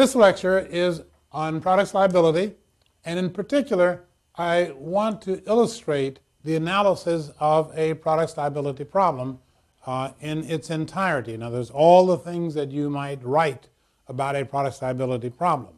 This lecture is on products liability, and in particular, I want to illustrate the analysis of a products liability problem uh, in its entirety. Now, there's all the things that you might write about a products liability problem.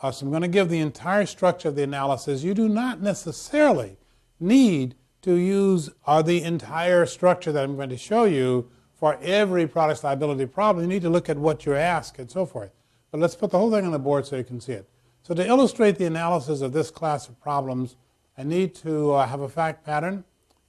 Uh, so I'm going to give the entire structure of the analysis. You do not necessarily need to use uh, the entire structure that I'm going to show you for every products liability problem. You need to look at what you're asked and so forth. But let's put the whole thing on the board so you can see it. So to illustrate the analysis of this class of problems, I need to uh, have a fact pattern.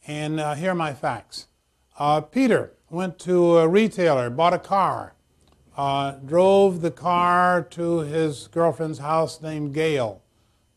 And uh, here are my facts. Uh, Peter went to a retailer, bought a car, uh, drove the car to his girlfriend's house named Gail,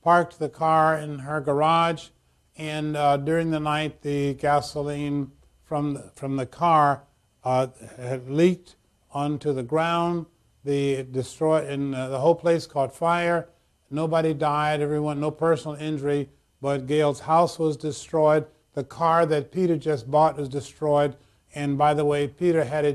parked the car in her garage, and uh, during the night the gasoline from the, from the car uh, had leaked onto the ground. The destroyed and uh, the whole place caught fire. Nobody died. Everyone, no personal injury. But Gail's house was destroyed. The car that Peter just bought was destroyed. And by the way, Peter had a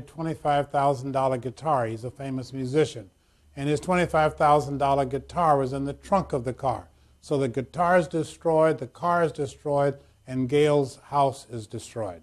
$25,000 guitar. He's a famous musician. And his $25,000 guitar was in the trunk of the car. So the guitar is destroyed, the car is destroyed, and Gail's house is destroyed.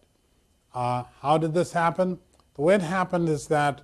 Uh, how did this happen? The way it happened is that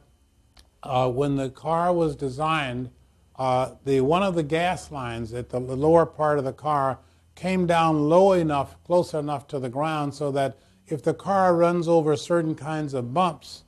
uh, when the car was designed, uh, the one of the gas lines at the lower part of the car came down low enough, close enough to the ground, so that if the car runs over certain kinds of bumps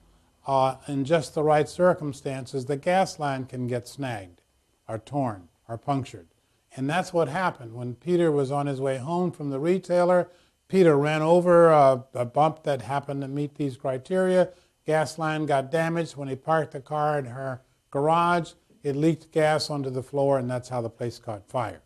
uh, in just the right circumstances, the gas line can get snagged, or torn, or punctured. And that's what happened when Peter was on his way home from the retailer. Peter ran over a, a bump that happened to meet these criteria. Gas line got damaged when he parked the car in her garage. It leaked gas onto the floor, and that's how the place caught fire.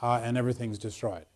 Uh, and everything's destroyed.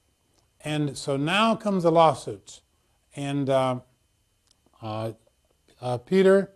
And so now comes the lawsuits. And uh, uh, uh Peter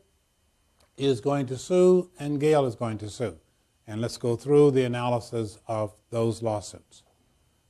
is going to sue, and Gail is going to sue. And let's go through the analysis of those lawsuits.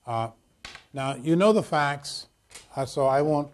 Uh, now, you know the facts, uh, so I won't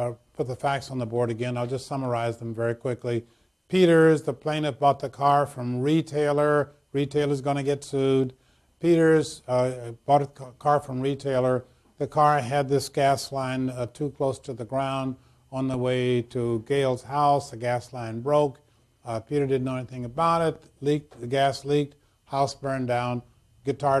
put the facts on the board again. I'll just summarize them very quickly. Peters, the plaintiff, bought the car from retailer. Retailer's going to get sued. Peters uh, bought a car from retailer. The car had this gas line uh, too close to the ground on the way to Gail's house. The gas line broke. Uh, Peter didn't know anything about it. Leaked. The gas leaked house burned down, guitar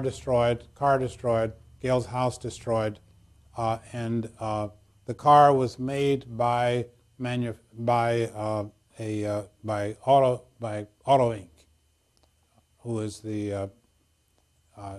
destroyed, car destroyed, Gail's house destroyed, uh, and uh, the car was made by by uh, a uh, by auto by Auto Inc., who is the uh, uh,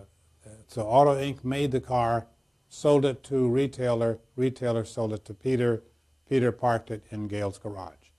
so Auto Inc. made the car, sold it to retailer, retailer sold it to Peter, Peter parked it in Gail's garage.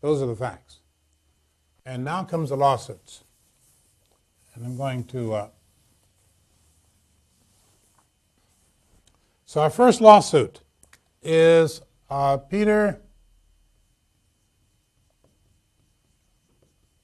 Those are the facts. And now comes the lawsuits. And I'm going to. Uh, so, our first lawsuit is uh, Peter.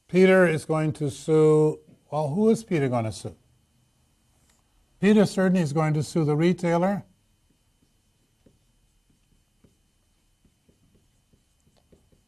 Peter is going to sue. Well, who is Peter going to sue? Peter certainly is going to sue the retailer.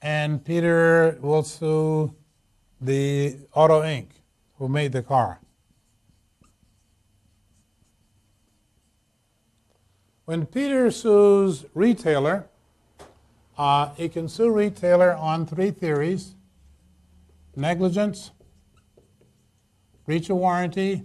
And Peter will sue the Auto Inc who made the car. When Peter sues retailer, uh, he can sue retailer on three theories negligence, breach of warranty,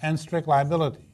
and strict liability.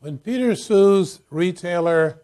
When Peter sues retailer,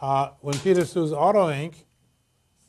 uh, when Peter sues Auto Inc.,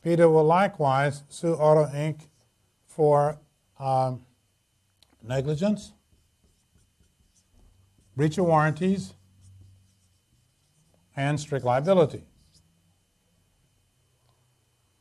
Peter will likewise sue Auto Inc. for um, negligence, breach of warranties, and strict liability.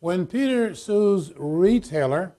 When Peter sues retailer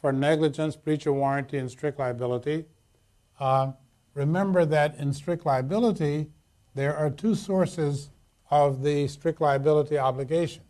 for negligence, breach of warranty, and strict liability, uh, remember that in strict liability, there are two sources of the strict liability obligation.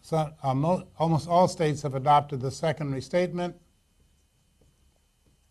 So, uh, mo- almost all states have adopted the second restatement,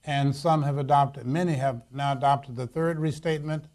and some have adopted, many have now adopted the third restatement.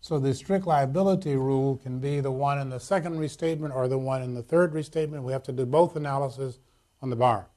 So the strict liability rule can be the one in the second restatement or the one in the third restatement. We have to do both analysis on the bar.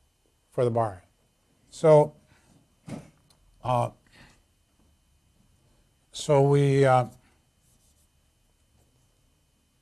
for the bar. So, uh, so we, uh,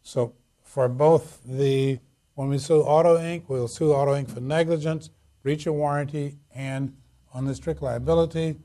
so for both the, when we sue Auto Inc., we'll sue Auto Inc. for negligence, breach of warranty, and on the strict liability,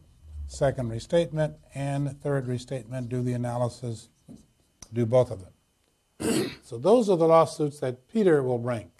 second restatement, and third restatement, do the analysis, do both of them. so those are the lawsuits that Peter will bring.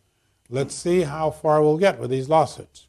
Let's see how far we'll get with these lawsuits.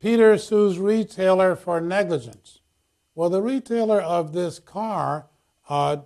Peter sues retailer for negligence. Well, the retailer of this car uh,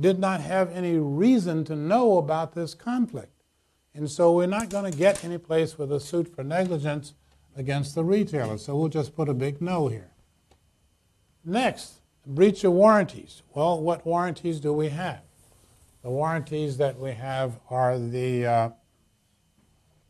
did not have any reason to know about this conflict. And so we're not going to get any place with a suit for negligence against the retailer. So we'll just put a big no here. Next, breach of warranties. Well, what warranties do we have? The warranties that we have are the uh,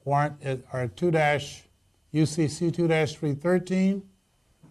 warrant are 2 UCC 2 313.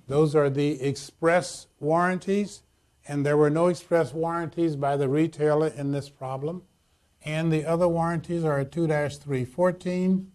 Those are the express warranties, and there were no express warranties by the retailer in this problem. And the other warranties are 2 314,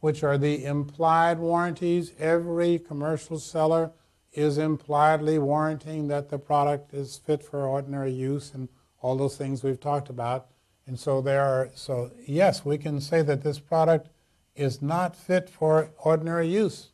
which are the implied warranties. Every commercial seller is impliedly warranting that the product is fit for ordinary use and all those things we've talked about. And so there are, so yes, we can say that this product is not fit for ordinary use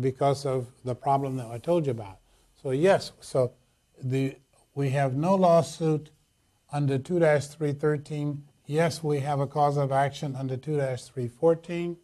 because of the problem that I told you about. So yes, so the we have no lawsuit under 2-313. Yes, we have a cause of action under 2-314,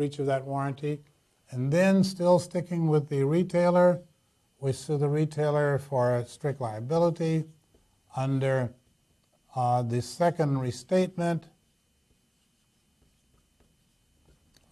breach of that warranty. And then still sticking with the retailer, we sue the retailer for strict liability under uh, the second restatement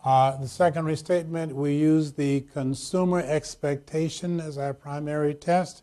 Uh, the second restatement, we use the consumer expectation as our primary test.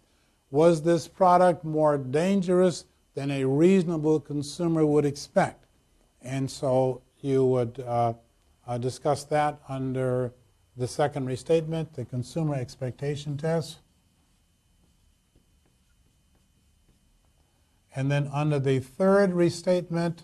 Was this product more dangerous than a reasonable consumer would expect? And so you would uh, uh, discuss that under the second restatement, the consumer expectation test. And then under the third restatement,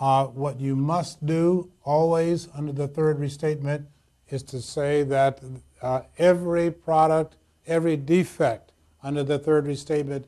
uh, what you must do always under the third restatement is to say that uh, every product, every defect under the third restatement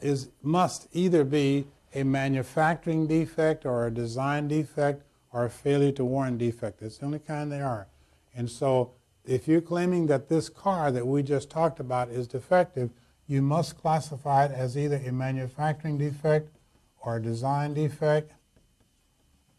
is must either be a manufacturing defect or a design defect or a failure to warn defect. That's the only kind they are. And so if you're claiming that this car that we just talked about is defective, you must classify it as either a manufacturing defect or a design defect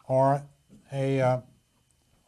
or a, uh,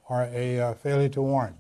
or a uh, failure to warn.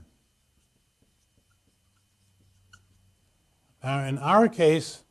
Now, in our case,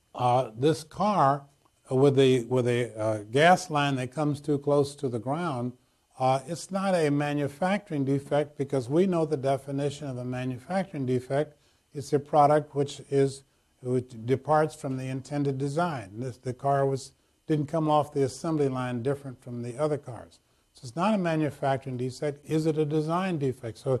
uh, this car with a, with a uh, gas line that comes too close to the ground, uh, it's not a manufacturing defect because we know the definition of a manufacturing defect. It's a product which is which departs from the intended design. This, the car was didn't come off the assembly line different from the other cars. So it's not a manufacturing defect. Is it a design defect? So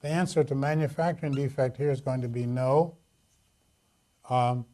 the answer to manufacturing defect here is going to be no. Um,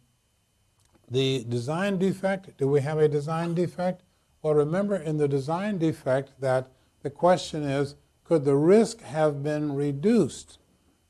the design defect, do we have a design defect? Well, remember in the design defect that the question is, could the risk have been reduced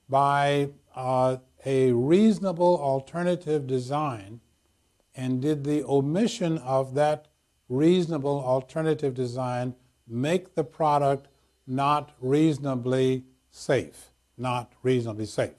by uh, a reasonable alternative design and did the omission of that reasonable alternative design make the product not reasonably safe? Not reasonably safe.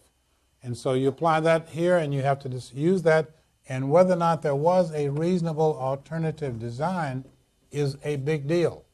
And so you apply that here and you have to just use that, and whether or not there was a reasonable alternative design is a big deal.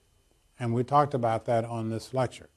And we talked about that on this lecture.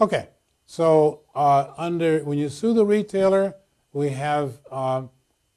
Okay, so uh, under when you sue the retailer, we have uh,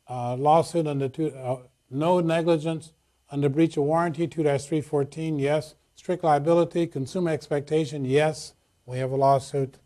uh, lawsuit under two, uh, no negligence under breach of warranty, 2-314, yes. Strict liability, consumer expectation, yes. We have a lawsuit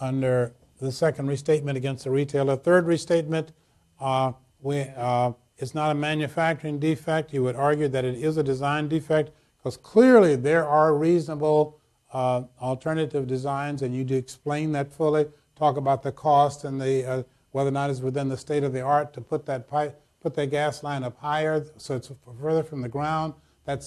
under the second restatement against the retailer. Third restatement, uh, we, uh, it's not a manufacturing defect. You would argue that it is a design defect because clearly there are reasonable uh, alternative designs, and you do explain that fully. Talk about the cost and the uh, whether or not it's within the state of the art to put that pipe put that gas line up higher so it's further from the ground. That's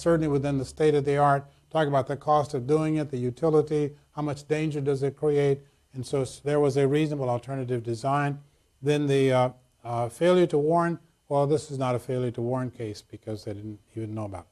certainly within the state of the art. talk about the cost of doing it, the utility, how much danger does it create, and so there was a reasonable alternative design. Then the uh, uh, failure to warn, well, this is not a failure to warn case because they didn't even know about it.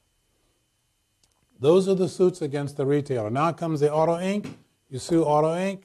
Those are the suits against the retailer. Now comes the Auto Inc. You sue Auto Inc.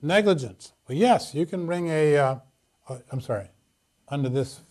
Negligence. Well, yes, you can bring a. am uh, sorry, under this,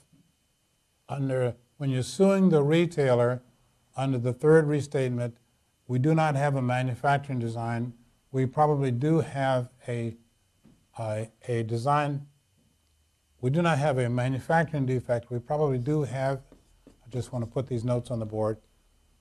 under when you're suing the retailer under the third restatement, we do not have a manufacturing design. We probably do have a, a, a design. We do not have a manufacturing defect. We probably do have, I just want to put these notes on the board.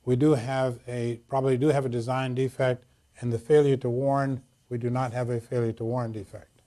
We do have a, probably do have a design defect, and the failure to warn, we do not have a failure to warn defect.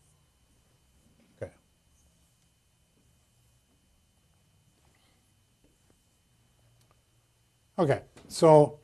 Okay, Okay, so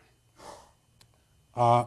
uh,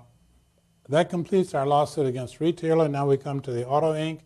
that completes our lawsuit against retailer. Now we come to the Auto Inc.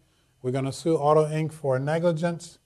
We're going to sue Auto Inc. for negligence.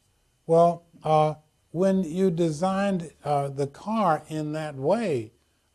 Well, uh, when you designed uh, the car in that way,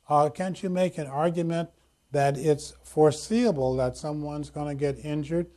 uh, can't you make an argument that it's foreseeable that someone's going to get injured,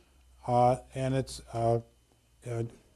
uh, and it's uh,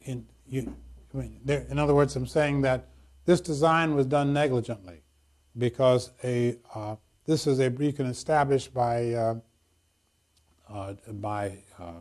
in you? I mean, there, in other words, I'm saying that this design was done negligently because a uh, this is a you can establish by uh, uh, by uh,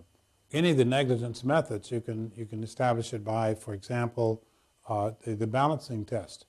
any of the negligence methods. You can you can establish it by, for example, uh, the, the balancing test.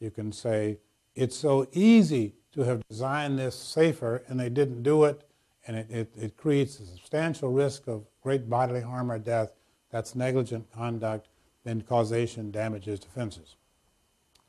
You can say it's so easy to have designed this safer and they didn't do it, and it, it, it creates a substantial risk of great bodily harm or death. That's negligent conduct. Then causation damages defenses.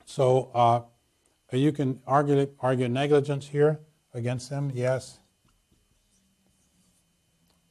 So uh, you can argue, argue negligence here against them, yes.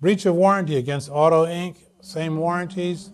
Breach of warranty against Auto Inc., same warranties.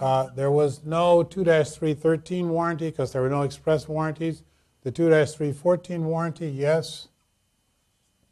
Uh, there was no 2 313 warranty because there were no express warranties. The 2 314 warranty, yes.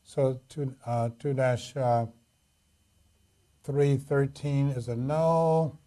So 2 uh, 313 is a no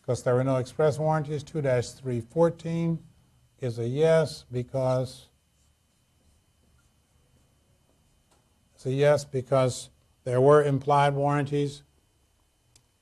because there were no express warranties. 2 314 is a yes because it's a yes because there were implied warranties.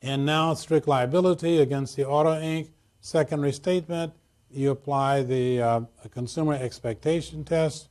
And now strict liability against the Auto Inc. Second restatement, you apply the uh, consumer expectation test,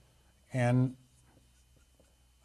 and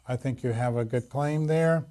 I think you have a good claim there.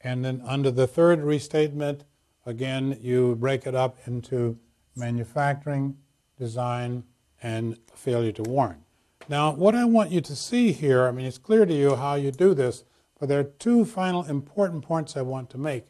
And then under the third restatement, again, you break it up into manufacturing, design, and failure to warn. Now, what I want you to see here, I mean, it's clear to you how you do this, but there are two final important points I want to make.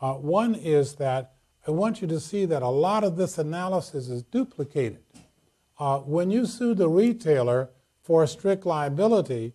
Uh, one is that I want you to see that a lot of this analysis is duplicated. Uh, when you sue the retailer for strict liability,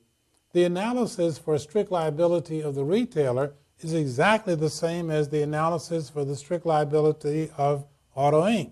the analysis for strict liability of the retailer is exactly the same as the analysis for the strict liability of Auto Inc.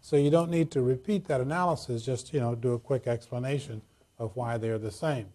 So you don't need to repeat that analysis, just you know, do a quick explanation of why they're the same.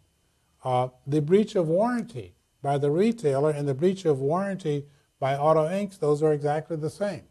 Uh, the breach of warranty by the retailer and the breach of warranty by Auto Inc., those are exactly the same.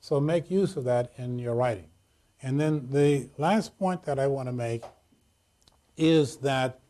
So make use of that in your writing. And then the last point that I want to make is that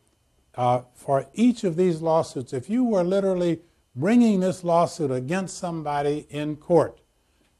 uh, for each of these lawsuits, if you were literally bringing this lawsuit against somebody in court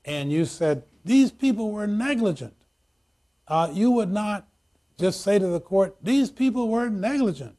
and you said, these people were negligent. Uh, you would not just say to the court, these people were negligent.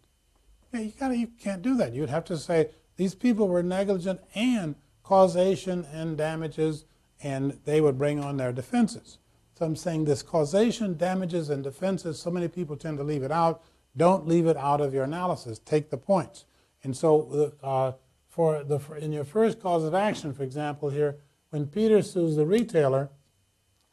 You, gotta, you can't do that. You'd have to say, these people were negligent and causation and damages, and they would bring on their defenses. So I'm saying this causation, damages, and defenses, so many people tend to leave it out. Don't leave it out of your analysis. Take the points. And so uh, for the, for in your first cause of action, for example, here, when Peter sues the retailer,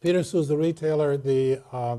Peter sues the retailer the uh,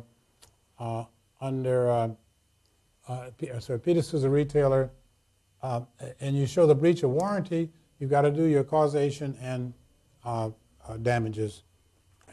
uh, under uh, uh sorry Peter sues the retailer uh, and you show the breach of warranty. You've got to do your causation and uh, damages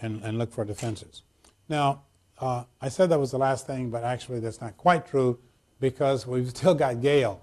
and, and look for defenses. Now I said that was the last thing, but actually that's not quite true because we've still got Gail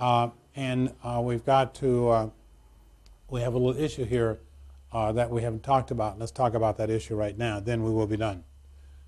and we've got to we have a little issue here uh, that we haven't talked about. Let's talk about that issue right now, then we will be done.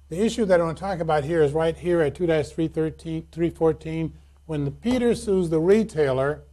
The issue that I want to talk about here is right here at 2 314, when the Peter sues the retailer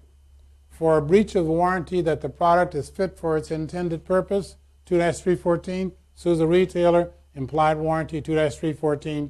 for a breach of warranty that the product is fit for its intended purpose, 2-314, sues the retailer, implied warranty, 2-314.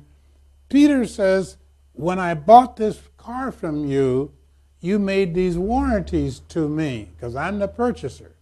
Peter says, when I bought this car from you, you made these warranties to me because I'm the purchaser.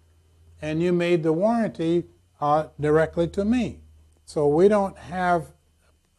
And you made the warranty uh, directly to me. So we don't have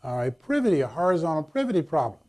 uh, a privity, a horizontal privity problem.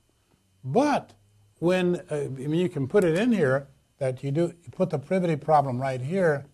But when, uh, I mean, you can put it in here that you do, you put the privity problem right here.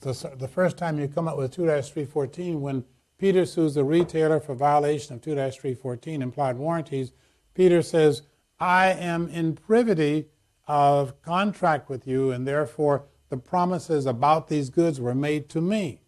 The, the first time you come up with 2-314, when Peter sues the retailer for violation of 2-314 implied warranties, Peter says, I am in privity of contract with you, and therefore the promises about these goods were made to me.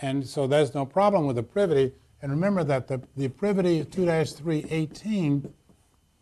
And so there's no problem with the privity. And remember that the, the privity 2-318,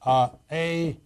uh, A,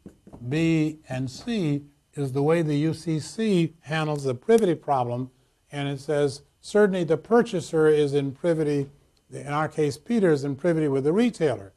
B, and C is the way the UCC handles the privity problem. And it says, certainly the purchaser is in privity, in our case, Peter is in privity with the retailer.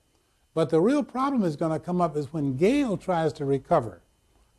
But the real problem is going to come up is when Gail tries to recover.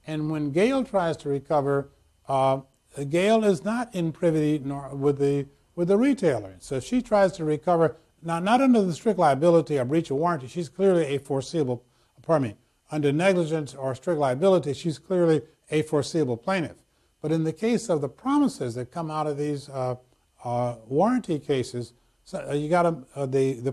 And when Gail tries to recover, uh, Gail is not in privity nor with the with the retailer. So if she tries to recover, now not under the strict liability or breach of warranty, she's clearly a foreseeable, pardon me, under negligence or strict liability, she's clearly a foreseeable plaintiff. But in the case of the promises that come out of these uh, uh, warranty cases, so uh, you got uh, the the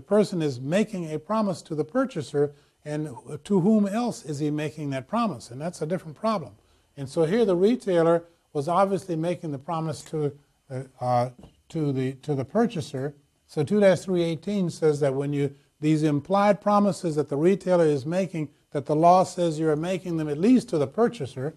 person is making a promise to the purchaser, and to whom else is he making that promise? And that's a different problem. And so here the retailer was obviously making the promise to uh, uh to the to the purchaser. So 2-318 says that when you these implied promises that the retailer is making, that the law says you're making them at least to the purchaser.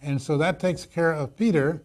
And so that takes care of Peter.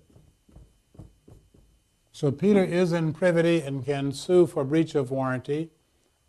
So Peter is in privity and can sue for breach of warranty.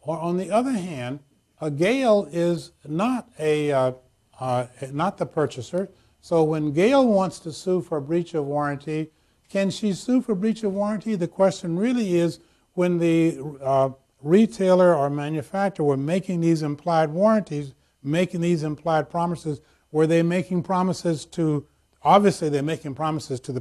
Or on the other hand, a Gail is not a uh, uh, not the purchaser. So when Gail wants to sue for breach of warranty, can she sue for breach of warranty? The question really is when the uh, retailer or manufacturer were making these implied warranties, making these implied promises, were they making promises to, obviously they're making promises to the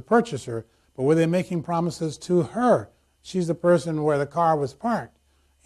purchaser, but were they making promises to her? She's the person where the car was parked.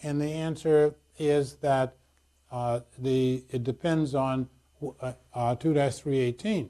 And the answer is that uh, the, it depends on uh, uh, 2-318.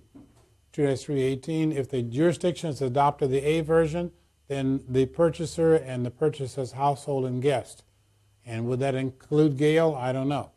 2-318, if the jurisdiction has adopted the A version, then the purchaser and the purchaser's household and guest. And would that include Gail? I don't know.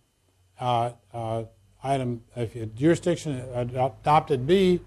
Uh, uh, item, if a jurisdiction adopted B,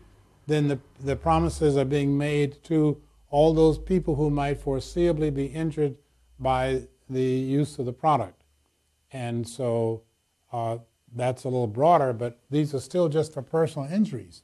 then the, the promises are being made to all those people who might foreseeably be injured by the use of the product. And so uh, that's a little broader, but these are still just for personal injuries.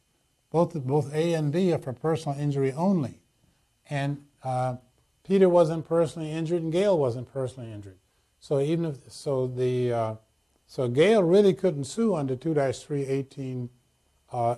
Both, both A and B are for personal injury only. And uh, Peter wasn't personally injured and Gail wasn't personally injured. So even if, so the, uh, so Gail really couldn't sue under 2-318A uh,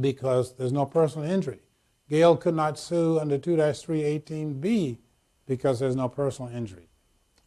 because there's no personal injury. Gail could not sue under 2-318B because there's no personal injury.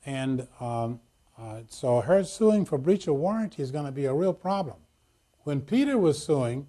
And um, uh, so her suing for breach of warranty is going to be a real problem. When Peter was suing,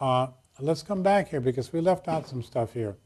uh, let's come back here because we left out some stuff here.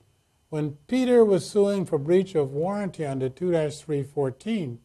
When Peter was suing for breach of warranty under 2-314,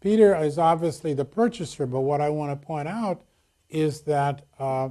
Peter is obviously the purchaser, but what I want to point out is that uh,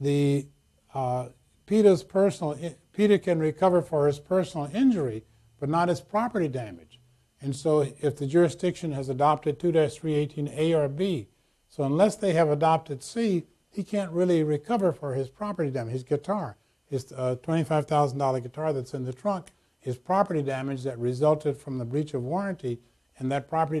the uh, Peter's personal Peter can recover for his personal injury, but not his property damage. And so if the jurisdiction has adopted 2-318A or B, so unless they have adopted C, he can't really recover for his property damage, his guitar, his uh, $25,000 guitar that's in the trunk, his property damage that resulted from the breach of warranty, and that property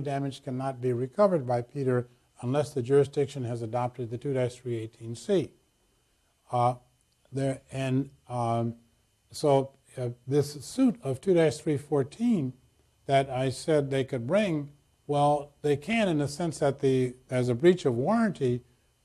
damage cannot be recovered by Peter unless the jurisdiction has adopted the 2-318C. Uh, there, and um, so uh, this suit of 2-314 that I said they could bring, well, they can in the sense that the, there's a breach of warranty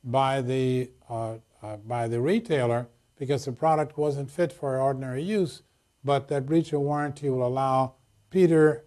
by the, uh, uh, by the retailer because the product wasn't fit for ordinary use, but that breach of warranty will allow Peter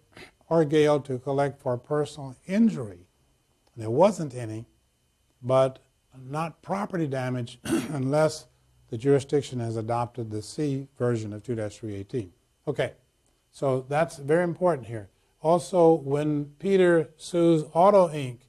or Gail to collect for personal injury. And there wasn't any, but not property damage unless the jurisdiction has adopted the C version of 2-318. Okay, so that's very important here. Also, when Peter sues Auto Inc.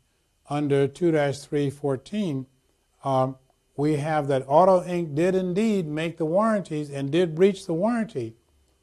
under 2-314, um, we have that Auto Inc. did indeed make the warranties and did breach the warranty.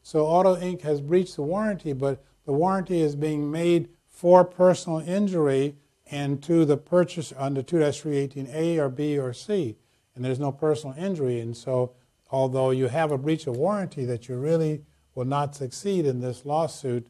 So Auto Inc. has breached the warranty, but the warranty is being made for personal injury and to the purchase under 2-318A or B or C. And there's no personal injury. And so although you have a breach of warranty that you really will not succeed in this lawsuit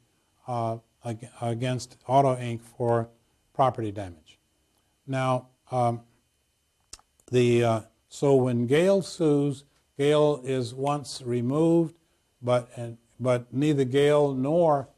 uh, against Auto Inc. for property damage. Now, um, the, uh, so when Gail sues, Gail is once removed, but, and, but neither Gail nor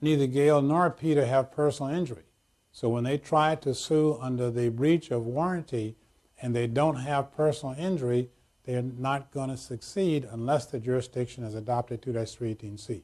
neither Gail nor Peter have personal injury. So when they try to sue under the breach of warranty and they don't have personal injury, they're not going to succeed unless the jurisdiction has adopted 2-318C.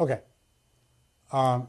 Okay. Um,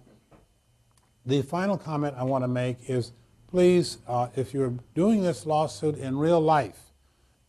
the final comment I want to make is please, uh, if you're doing this lawsuit in real life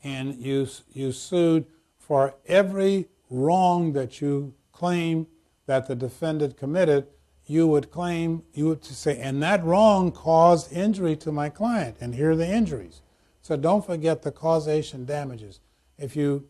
and you, you sued for every wrong that you claim that the defendant committed, you would claim, you would say, and that wrong caused injury to my client, and here are the injuries. So don't forget the causation damages. If you,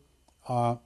uh,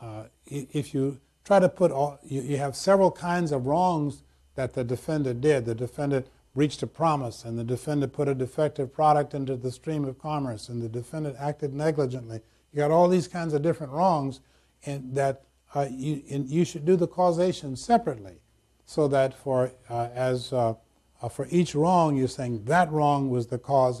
uh, if you try to put all, you, you have several kinds of wrongs that the defendant did. The defendant breached a promise, and the defendant put a defective product into the stream of commerce, and the defendant acted negligently. You got all these kinds of different wrongs, and that uh, you, and you should do the causation separately, so that for uh, as uh, uh, for each wrong you're saying that wrong was the cause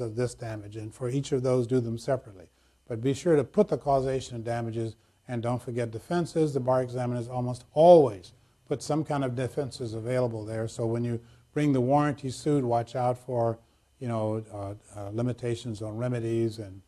of this damage, and for each of those do them separately. But be sure to put the causation of damages, and don't forget defenses. The bar examiners almost always put some kind of defenses available there. So when you bring the warranty suit, watch out for you know uh, uh, limitations on remedies and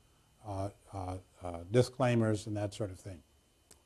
disclaimers and that sort of thing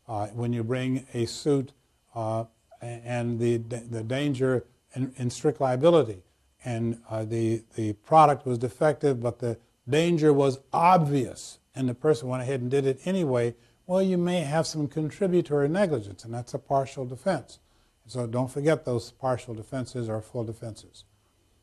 uh, when you bring a suit uh, and the, the danger in, in strict liability. And uh, the, the product was defective, but the danger was obvious, and the person went ahead and did it anyway. Well, you may have some contributory negligence, and that's a partial defense. So don't forget those partial defenses or full defenses.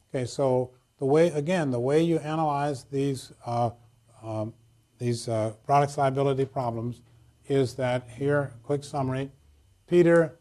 Okay, so the way, again, the way you analyze these, uh, um, these uh, products liability problems is that here, quick summary, Peter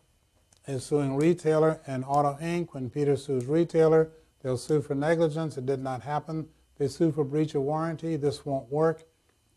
is suing retailer and Auto Inc. When Peter sues retailer, they'll sue for negligence. It did not happen. They sue for breach of warranty. This won't work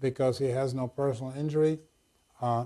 because he has no personal injury. Uh,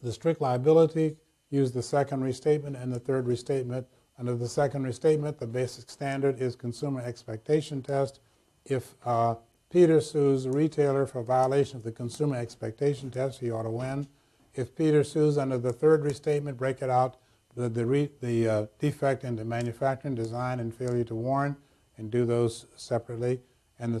the strict liability, use the second restatement and the third restatement. Under the second restatement, the basic standard is consumer expectation test. If uh, Peter sues a retailer for violation of the consumer expectation test, he ought to win. If Peter sues under the third restatement, break it out, the, the, re, the uh, defect in the manufacturing, design, and failure to warn, and do those separately. And the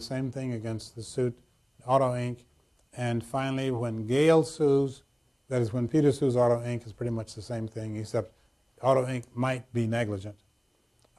same thing against the suit, Auto Inc. And finally, when Gail sues, that is when Peter sues Auto Inc. is pretty much the same thing, except Auto Inc. might be negligent.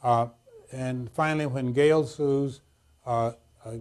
Uh, and finally, when Gail sues, uh, uh,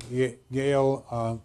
Gail uh,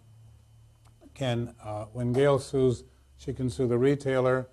can, uh, when Gail sues, she can sue the retailer,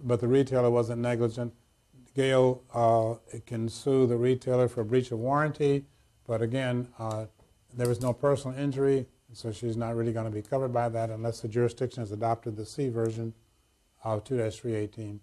but the retailer wasn't negligent. Gail can sue the retailer for breach of warranty, but again, there was no personal injury, so she's not really going to be covered by that unless the jurisdiction has adopted the C version of 2-318.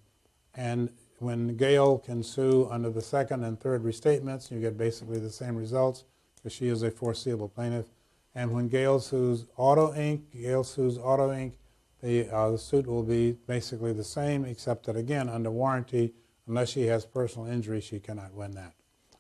And when Gail can sue under the second and third restatements, you get basically the same results because she is a foreseeable plaintiff. And when Gail sues Auto Inc., Gail sues Auto Inc., the, uh, the suit will be basically the same, except that again, under warranty, unless she has personal injury, she cannot win that,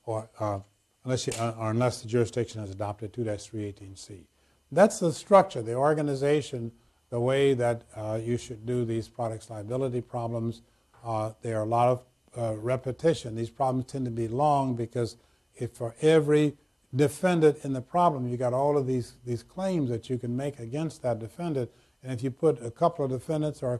or uh, unless she, uh, or unless the jurisdiction has adopted 2-318C. That's the structure, the organization, the way that uh, you should do these products liability problems. Uh, there are a lot of uh, repetition. These problems tend to be long because if for every defendant in the problem, you got all of these, these claims that you can make against that defendant. And if you put a couple of defendants or a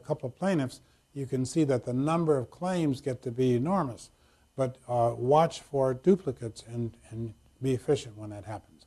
couple of plaintiffs, you can see that the number of claims get to be enormous. But uh, watch for duplicates and, and be efficient when that happens.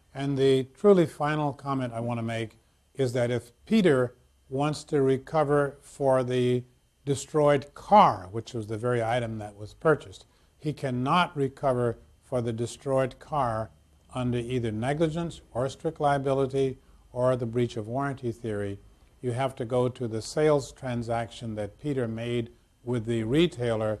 And the truly final comment I want to make is that if Peter wants to recover for the destroyed car, which was the very item that was purchased, he cannot recover for the destroyed car under either negligence or strict liability or the breach of warranty theory. You have to go to the sales transaction that Peter made with the retailer,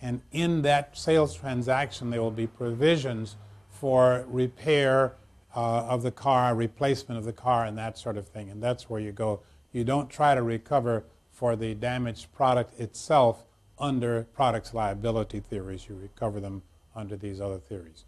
and in that sales transaction, there will be provisions for repair uh, of the car, replacement of the car, and that sort of thing. And that's where you go. You don't try to recover for the damaged product itself under products liability theories. You recover them under these other theories.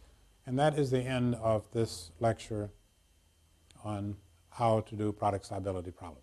And that is the end of this lecture on how to do products liability problems.